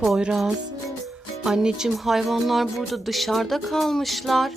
Poyraz? Anneciğim hayvanlar burada dışarıda kalmışlar.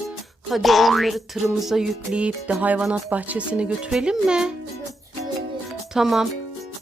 Hadi onları tırımıza yükleyip de hayvanat bahçesine götürelim mi? Tamam.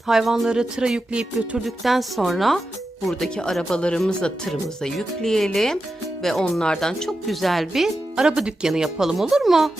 Hayvanları tıra yükleyip götürdükten sonra buradaki arabalarımızı tırımıza yükleyelim ve onlardan çok güzel bir araba dükkanı yapalım olur mu?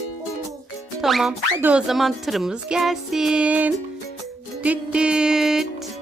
Tamam. Hadi o zaman tırımız gelsin. Düt düt.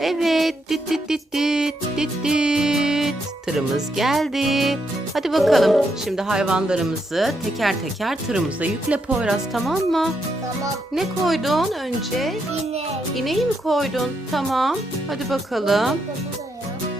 Evet. Düt düt düt düt düt düt. Tırımız geldi. Hadi bakalım. Şimdi hayvanlarımızı teker teker tırımıza yükle Poyraz tamam mı? Tamam. Ne koydun önce? Yine. İneği mi koydun? Tamam. Hadi bakalım.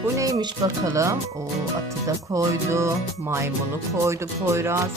Bu neymiş bakalım? O atı da koydu. Maymunu koydu Poyraz.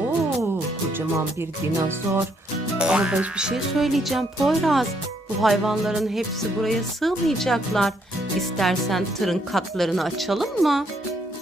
Oo kocaman bir dinozor. Ama ben bir şey söyleyeceğim Poyraz. Bu hayvanların hepsi buraya sığmayacaklar. İstersen tırın katlarını açalım mı?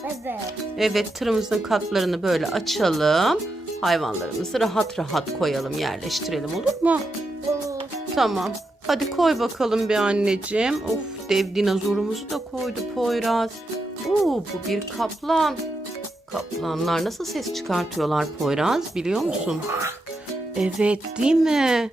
Evet. Evet tırımızın katlarını böyle açalım. Hayvanlarımızı rahat rahat koyalım, yerleştirelim olur mu? Olur. Tamam. Hadi koy bakalım bir anneciğim. Of dev dinozorumuzu da koydu Poyraz. Oo bu bir kaplan. Kaplanlar nasıl ses çıkartıyorlar Poyraz biliyor musun? Evet değil mi?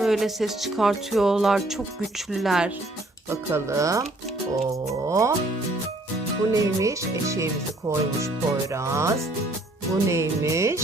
Öyle ses çıkartıyorlar. Çok güçlüler. Bakalım. Oo. Bu neymiş? Eşeğimizi koymuş Poyraz. Bu neymiş?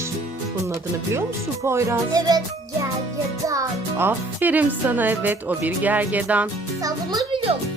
Bunun adını biliyor musun Poyraz? Evet. Gergedan. Aferin sana evet o bir gergedan. Sen bunu biliyor musun?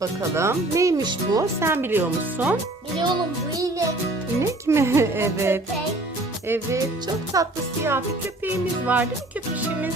Bakalım neymiş bu? Sen biliyor musun? Biliyorum bu inek. İnek mi? evet. Köpek. Evet çok tatlı siyah bir köpeğimiz var değil mi köpeşimiz?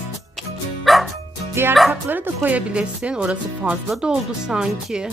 Diğer katları da koyabilirsin. Orası fazla doldu sanki.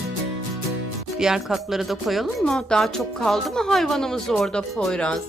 Diğer katları da koyalım mı? Daha çok kaldı mı hayvanımız orada Poyraz?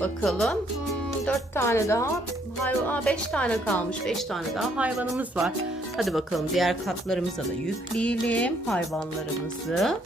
Bakalım. Hmm, dört tane daha. Hayvan, Aa, beş tane kalmış. Beş tane daha hayvanımız var. Hadi bakalım diğer katlarımıza da yükleyelim hayvanlarımızı.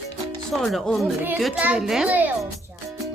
Sonra Bu onları büyükler götürelim.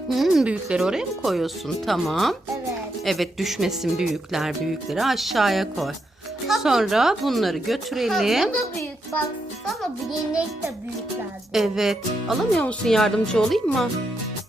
Hmm, büyükleri oraya mı koyuyorsun? Tamam. Evet. Evet düşmesin büyükler büyükleri aşağıya koy. Sonra bunları götürelim. bu da büyük. Baksana bu de büyüklerdi. Evet. Alamıyor musun yardımcı olayım mı?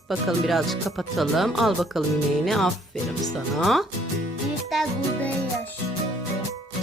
Bakalım birazcık kapatalım. Al bakalım ineğini. Aferin sana. Büyükler burada yaşıyor.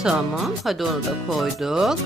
Tamam. Hadi onu da koyduk.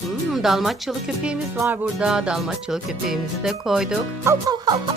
Hmm, Dalmaçyalı köpeğimiz var burada. Dalmaçyalı köpeğimizi de koyduk. Hav hav hav hav.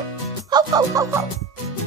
Hav hav hav hav.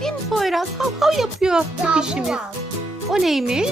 Değil mi Poyraz? Hav hav yapıyor var. O neymiş?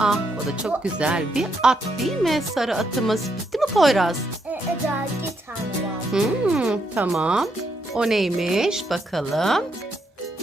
Ah o da çok güzel bir at değil mi? Sarı atımız. Değil mi Poyraz? E, e, daha iki tane var. Hmm, tamam. O neymiş? Bakalım.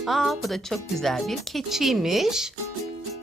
Aa bu da çok güzel bir keçiymiş.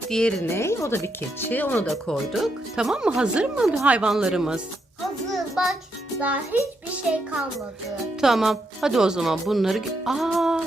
Diğeri ne? O da bir keçi. Onu da koyduk. Tamam mı? Hazır mı bir hayvanlarımız? Hazır bak daha hiçbir şey kalmadı. Tamam. Hadi o zaman bunları... Aa,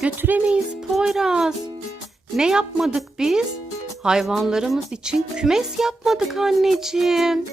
götüremeyiz Poyraz. Ne yapmadık biz? Hayvanlarımız için kümes yapmadık anneciğim.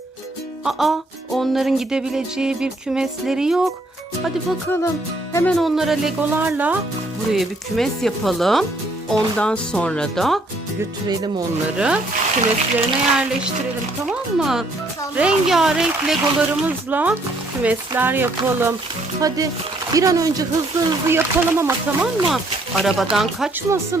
Aa, onların gidebileceği bir kümesleri yok. Hadi bakalım. Hemen onlara legolarla buraya bir kümes yapalım. Ondan sonra da götürelim onları. Kümeslerine yerleştirelim tamam mı? Tamam. Rengarenk legolarımızla kümesler yapalım. Hadi bir an önce hızlı hızlı yapalım ama tamam mı? Arabadan kaçmasın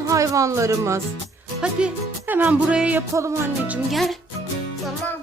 hayvanlarımız. Hadi hemen buraya yapalım anneciğim gel. Tamam.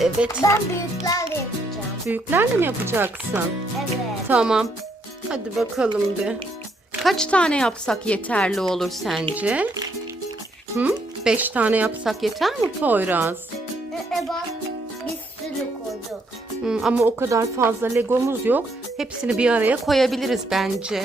Evet. Ben büyüklerle yapacağım. Büyüklerle mi yapacaksın? Evet. Tamam. Hadi bakalım bir. Kaç tane yapsak yeterli olur sence? Hı? Beş tane yapsak yeter mi Poyraz? E, e bak bir sürü koyduk. Hmm, ama o kadar fazla legomuz yok. Hepsini bir araya koyabiliriz bence.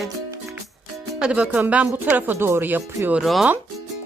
Hadi bakalım ben bu tarafa doğru yapıyorum.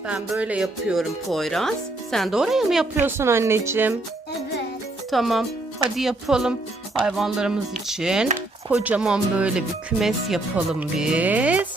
Ben böyle yapıyorum Poyraz. Sen de oraya mı yapıyorsun anneciğim? Evet. Tamam. Hadi yapalım. Hayvanlarımız için kocaman böyle bir kümes yapalım biz.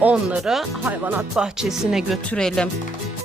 Onları hayvanat bahçesine götürelim.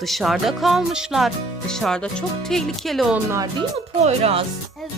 Dışarıda kalmışlar. Dışarıda çok tehlikeli onlar değil mi Poyraz? Evet.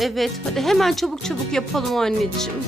Evet, hadi hemen çabuk çabuk yapalım anneciğim.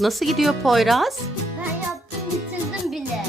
Nasıl gidiyor Poyraz?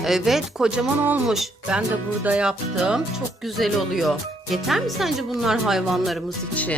Evet, kocaman olmuş. Ben de burada yaptım. Çok güzel oluyor. Yeter mi sence bunlar hayvanlarımız için?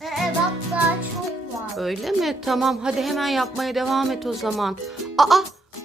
E, e bak daha çok var. Öyle mi? Tamam hadi hemen yapmaya devam et o zaman. Aa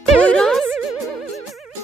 Poyraz.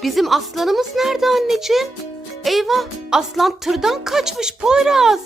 Bizim aslanımız nerede anneciğim? Eyvah aslan tırdan kaçmış Poyraz.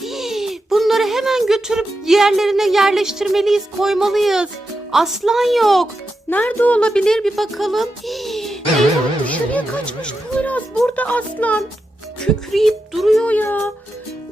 Hii, Bunları hemen götürüp yerlerine yerleştirmeliyiz, koymalıyız. Aslan yok. Nerede olabilir bir bakalım. Hii, Eyvah dışarıya kaçmış Poyraz. Burada aslan. Kükreyip duruyor ya.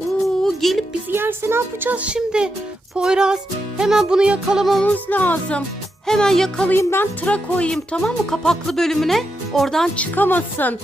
Oo, gelip bizi yerse ne yapacağız şimdi? Poyraz hemen bunu yakalamamız lazım. Hemen yakalayayım ben tıra koyayım tamam mı kapaklı bölümüne? Oradan çıkamasın.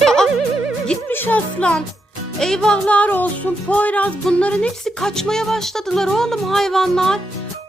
Aa, gitmiş aslan. Eyvahlar olsun Poyraz bunların hepsi kaçmaya başladılar oğlum hayvanlar.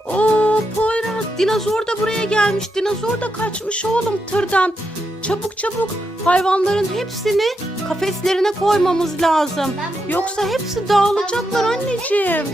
Oo Poyraz dinozor da buraya gelmiş. Dinozor da kaçmış oğlum tırdan. Çabuk çabuk hayvanların hepsini kafeslerine koymamız lazım. Bunları- Yoksa hepsi dağılacaklar Ben bunların anneciğim.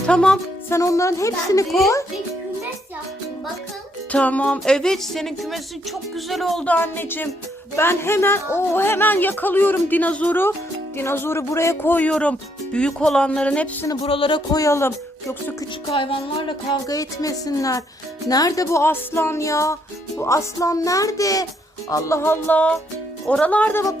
Tamam sen onların hepsini ben koy. büyük bir kümes yaptım bakın. Tamam evet senin kümesin çok güzel oldu anneciğim. Ben hemen o hemen yakalıyorum dinozoru. Dinozoru buraya koyuyorum. Büyük olanların hepsini buralara koyalım. Yoksa küçük hayvanlarla kavga etmesinler. Nerede bu aslan ya? Bu aslan nerede? Allah Allah. Oralarda mı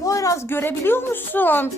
Poyraz görebiliyor musun?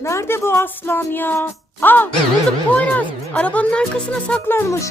Nerede bu aslan ya? Aa buldum Poyraz. Arabanın arkasına saklanmış.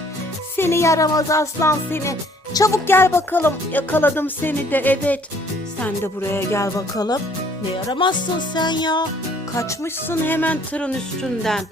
Seni yaramaz aslan seni. Çabuk gel bakalım. Yakaladım seni de evet. Sen de buraya gel bakalım. Ne yaramazsın sen ya. Kaçmışsın hemen tırın üstünden.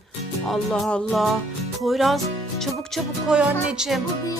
Allah Allah. Poyraz çabuk çabuk koy anneciğim. Bu büyük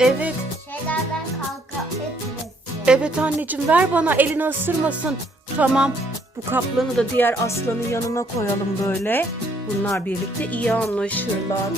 Evet. şeylerden kavga etmesin. Evet anneciğim ver bana elini ısırmasın. Tamam. Bu kaplanı da diğer aslanın yanına koyalım böyle. Bunlar birlikte iyi anlaşırlar.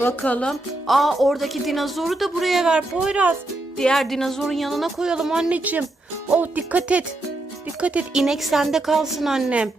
Bakalım. Aa oradaki dinozoru da buraya ver Poyraz. Diğer dinozorun yanına koyalım anneciğim. Oh dikkat et. Dikkat et inek sende kalsın annem.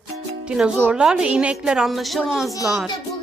Dinozorlarla inekler anlaşamazlar. Bu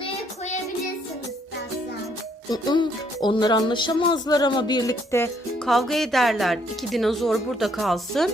Onlar anlaşamazlar ama birlikte kavga ederler. İki dinozor burada kalsın.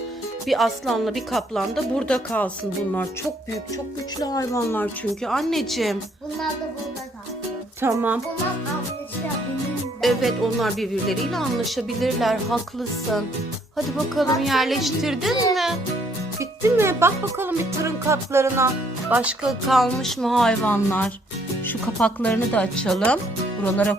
Bir aslanla bir kaplan da burada kalsın. Bunlar çok büyük, çok güçlü hayvanlar çünkü anneciğim. Bunlar da burada kalsın. Tamam. Bunlar anlaşabilirler. Evet onlar birbirleriyle anlaşabilirler. Haklısın. Hadi bakalım Bak, yerleştirdin bitti. mi? Bitti mi? Bak bakalım bir tırın katlarına. Başka kalmış mı hayvanlar? Şu kapaklarını da açalım. Buralara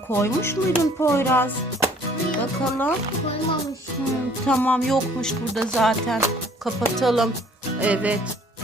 koymuş muydun Poyraz? Bakalım. Hmm, tamam yokmuş burada zaten. Kapatalım. Evet.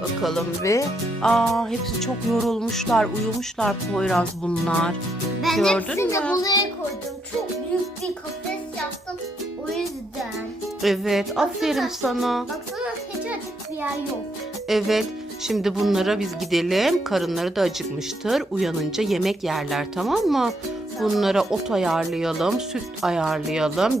Bakalım bir. Aa hepsi çok yorulmuşlar, uyumuşlar Poyraz bunlar. Ben Gördün hepsini mü? buraya koydum. Çok büyük bir kafes yaptım. O yüzden. Evet, aferin Baksana. sana. Baksana hiç açık bir yer yok. Evet, şimdi bunlara biz gidelim. Karınları da acıkmıştır. Uyanınca yemek yerler tamam mı? Bunlara ot ayarlayalım, süt ayarlayalım,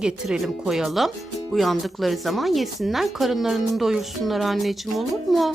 getirelim koyalım. Uyandıkları zaman yesinler, karınlarını doyursunlar anneciğim olur mu?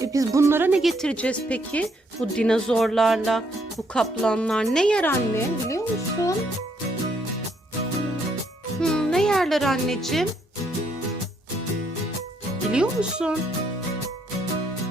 E biz bunlara ne getireceğiz peki? Bu dinozorlarla, bu kaplanlar ne yer anne biliyor musun? Hmm, ne yerler anneciğim? Biliyor musun?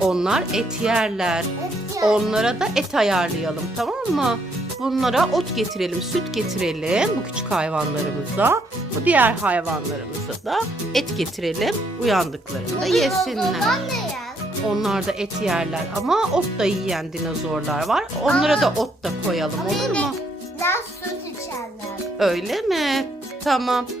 Onlar et yerler. Et yer. Onlara da et ayarlayalım tamam mı? Bunlara ot getirelim, süt getirelim bu küçük hayvanlarımıza. Bu diğer hayvanlarımıza da et getirelim. Uyandıklarında yesinler. Ne yer? Onlar da et yerler ama ot da yiyen dinozorlar var. Onlara Ama- da ot da koyalım olur mu? inekler süt içerler. Öyle mi? Tamam.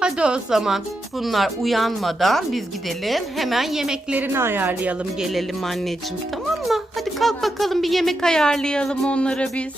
Hadi o zaman bunlar uyanmadan biz gidelim. Hemen yemeklerini ayarlayalım gelelim anneciğim. Tamam mı? Hadi kalk bakalım bir yemek ayarlayalım onlara biz.